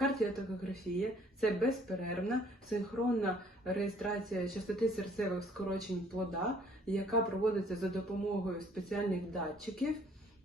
Кардіотокографія це безперервна синхронна реєстрація частоти серцевих скорочень плода, яка проводиться за допомогою спеціальних датчиків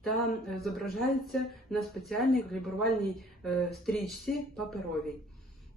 та е, зображається на спеціальній калібрувальній е, стрічці паперовій.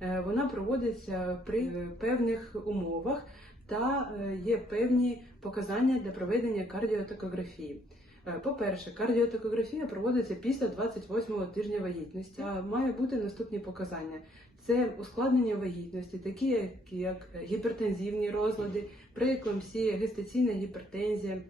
Е, Вона проводиться при певних умовах та є певні показання для проведення кардіотокографії. Е, По-перше, кардіотокографія проводиться після 28-го тижня вагітності. А Має бути наступні показання: це ускладнення вагітності, такі як, гіпертензивні розлади, прееклампсія, гестаційна гіпертензія,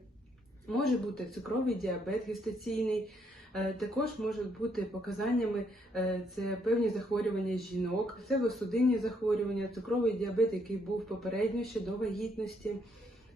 може бути цукровий діабет гестаційний. Е, Також можуть бути показаннями е, це певні захворювання жінок, серцево-судинні захворювання, цукровий діабет, який був попередньо ще до вагітності.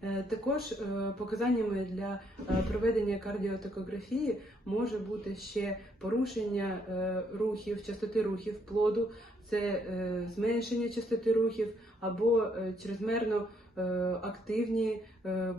Е, Також е, показаннями для е, проведення кардіотокографії може бути ще порушення рухів, частоти рухів плоду, це зменшення частоти рухів або чрезмерно активні,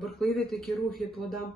борхливі такі рухи плода.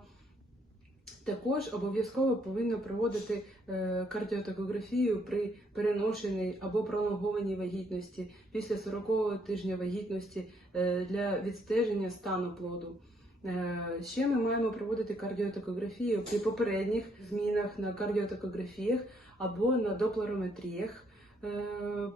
Також обов'язково повинно проводити е, кардіотокографію при переношеній або пролонгованій вагітності після 40-го тижня вагітності е, для відстеження стану плоду. Е, Ще ми маємо проводити кардіотокографію при попередніх змінах на кардіотокографіях або на доплерометріях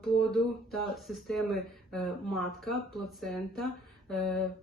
плоду та системи матка, плацента,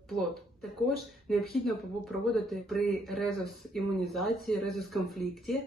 плод. Також необхідно проводити при резус-імунізації, резус-конфлікті.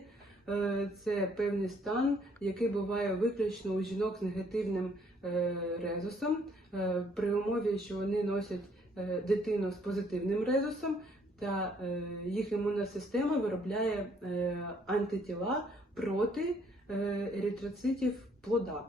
Е, Це певний стан, який буває виключно у жінок з негативним е, резусом, е, при умові, що вони носять е, дитину з позитивним резусом, та е, їх імунна система виробляє е, антитіла проти е, еритроцитів плода.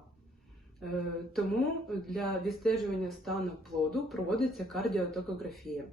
Е, Тому для відстежування стану плоду проводиться кардіотокографія.